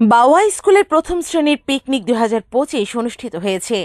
বাওয়া স্কুলের প্রথম শ্রেণির পিকনিক দুই হাজার পঁচিশ অনুষ্ঠিত হয়েছে।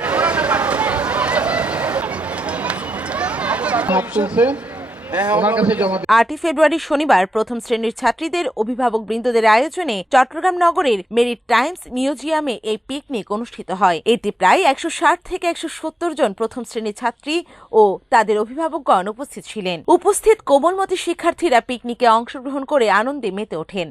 আটই ফেব্রুয়ারি শনিবার প্রথম শ্রেণির ছাত্রীদের অভিভাবক বৃন্দদের আয়োজনে চট্টগ্রাম নগরের মেরিট টাইমস মিউজিয়ামে এই পিকনিক অনুষ্ঠিত হয়। এতে প্রায় একশো ষাট থেকে একশো সত্তর জন প্রথম শ্রেণির ছাত্রী ও তাদের অভিভাবকগণ উপস্থিত ছিলেন। উপস্থিত কোমলমতি শিক্ষার্থীরা পিকনিকে অংশগ্রহণ করে আনন্দে মেতে ওঠেন।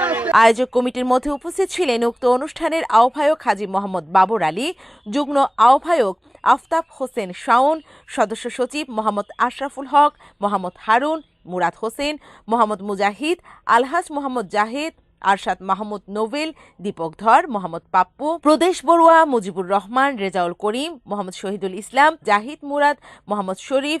আয়োজক কমিটির মধ্যে উপস্থিত ছিলেন উক্ত অনুষ্ঠানের আহ্বায়ক হাজী মোহাম্মদ বাবর আলী, যুগ্ম আহ্বায়ক আফতাব হোসেন শাওন, সদস্য সচিব মোহাম্মদ আশরাফুল হক, মোহাম্মদ হারুন, মুরাদ হোসেন, মোহাম্মদ মুজাহিদ, আলহাজ মোহাম্মদ জাহেদ আরশাদ মাহমুদ নোভেল দীপক ধর, মোহাম্মদ পাপ্পু, প্রদেশ বড়ুয়া মুজিবুর রহমান, রেজাউল করিম, মোহাম্মদ শহীদুল ইসলাম, জাহিদ মুরাদ, মোহাম্মদ শরীফ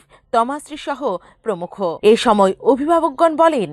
তমাশ্রী সহ প্রমুখ। এ সময় অভিভাবকগণ বলেন,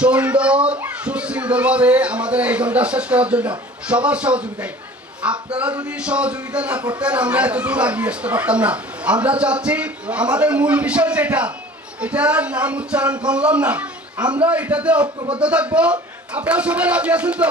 সুন্দর সুশৃঙ্খলভাবে আমাদের এই শেষ করার জন্য সবার আপনারা যদি সহযোগিতা না করতেন, আমরা এত দূর আগিয়ে আসতে পারতাম না। আমরা চাচ্ছি আমাদের মূল বিষয় যেটা নাম উচ্চারণ করলাম না। আমরা এটাতে ঐক্যবদ্ধ থাকব। আপনারা সবাই রাজি আছেন তো?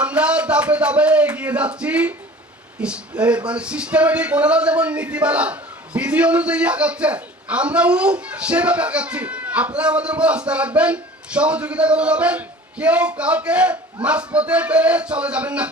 আমরা দাবে দাবে এগিয়ে যাচ্ছি। মানে সিস্টেমেটিক ওনারা যেমন নীতিমালা, বিধি অনুযায়ী আগাচ্ছে। আমরাও সেভাবে আগাচ্ছি। আপনারা আমাদের উপর আস্থা রাখবেন, সহযোগিতা করে যাবেন। কেউ কাউকে মাঝপথে পেরে চলে যাবেন না।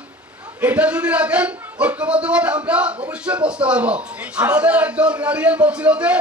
এটা যদি রাখেন, ঐক্যবদ্ধভাবে আমরা অবশ্যই বসতে পারব। আমাদের একজন গার্ডিয়ান বলছিল যে,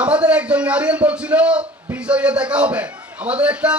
আমাদের একজন গার্ডিয়ান বলছিল, বিজয়ে দেখা হবে। আমাদের একটা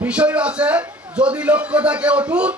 বিষয় আছে যদি লক্ষ্যটাকে অটুট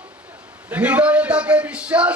হৃদয়ে থাকে বিশ্বাস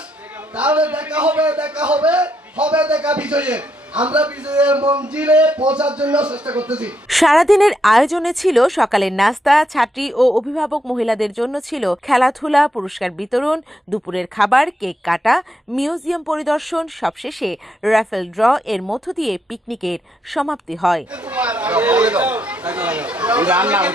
তাহলে দেখা হবে দেখা হবে হবে দেখা বিজয়ে আমরা বিজয়ের মঞ্জিলে পৌঁছার জন্য চেষ্টা করতেছি। সারাদিনের আয়োজনে ছিল সকালের নাস্তা ছাত্রী ও অভিভাবক মহিলাদের জন্য ছিল খেলাধুলা পুরস্কার বিতরণ দুপুরের খাবার কেক কাটা মিউজিয়াম পরিদর্শন সবশেষে রাফেল ড্র এর মধ্য দিয়ে পিকনিকের সমাপ্তি হয়।